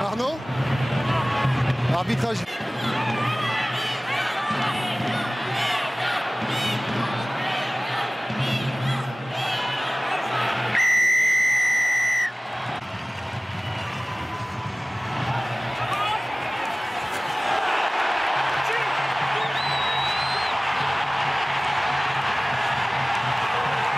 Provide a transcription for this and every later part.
Arnaud? Arbitrage.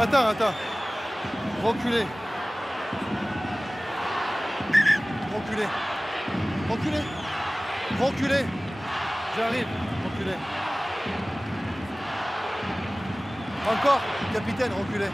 Attends, attends. Reculez. Reculez. Reculez. Reculez. J'arrive. Reculez. Encore. Capitaine, reculez.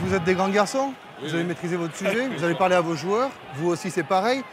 Vous êtes des grands garçons. vous allez maîtriser votre sujet. Vous allez parler à vos joueurs. Vous aussi, c'est pareil.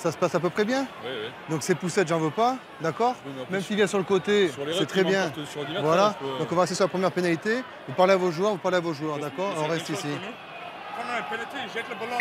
Ça se passe à peu près bien. Oui, oui. Donc ces poussettes, j'en veux pas, d'accord Oui, Même s'il vient sur le côté, c'est très bien. m'emportent sur 10 mètres, Voilà. peux- Donc on va rester sur la première pénalité. Vous parlez à vos joueurs, vous parlez à vos joueurs, d'accord On reste ici. Quand on a une pénalité, il jette le ballon.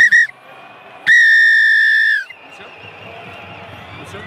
Monsieur Monsieur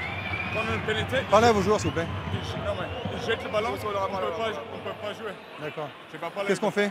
Quand on a une pénalité, Parlez à vos joueurs, s'il vous plaît. il non, mais il jette le ballon, on ne peut, pas- peut pas jouer. D'accord. Qu'est-ce qu'on fait.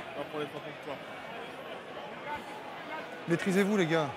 Maîtrisez-vous, les gars.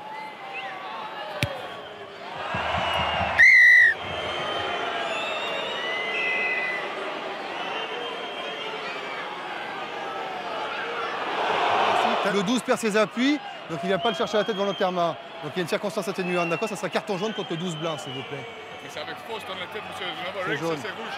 Le 12 perd ses appuis, donc il ne vient pas le chercher à la tête volontairement. Donc il y a une circonstance atténuante, d'accord Ça sera carton jaune contre le 12 blanc, s'il vous plaît. Mais c'est avec force dans la tête, monsieur. Jaune. ça c'est rouge.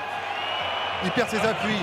Il perd ses appuis.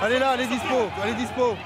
Allez là, allez dispo, allez dispo.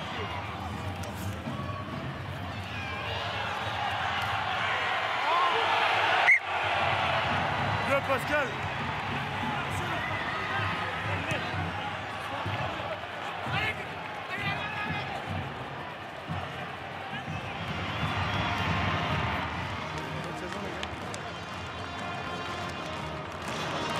Bien, Pascal